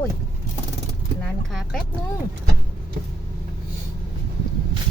อ้ยร้านค้าแป๊บนึง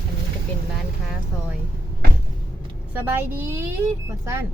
อันนี้จะเป็นร้านค้าซอย สบายดีมาสั้น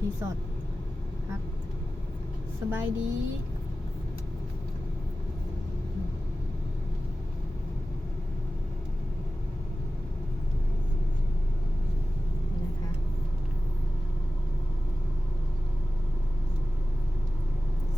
รีสอร์ทพักสบายดี นี่นะคะ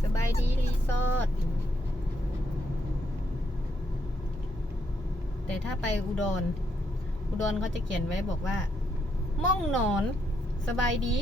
ส บายดีรีสอร์ทแต่ถ้าไปอุดร อุดรเขาจะเขียนไว้บอกว่า ม่องนอนสบายดี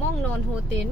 ม่องนอนโฮเต็น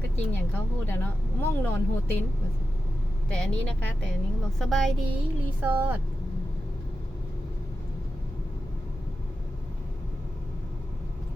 ก็จริงอย่างเขาพูดอะเนาะ ม่องนอนโฮเต็นแต่อันนี้นะคะ แต่อันนี้เขาบอกสบายดีรีสอร์ท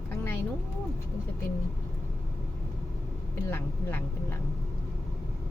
ข้างในู้นมันจะเป็น เป็นหลังเป็นหลังเป็นหลัง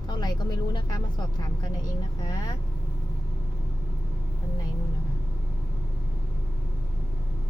เท่าไหร่ก็ไม่รู้นะคะ มาสอบถามกันเองนะคะข้างในนู่นนะคะ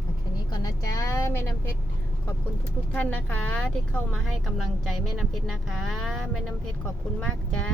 เอาแค่นี้ก่อนนะจ๊ะแม่น้ำเพชรขอบคุณทุกๆทท่านนะคะ ที่เข้ามาให้กำลังใจแม่น้ำเพชรนะคะ แม่น้ำเพชรขอบคุณมากจ้า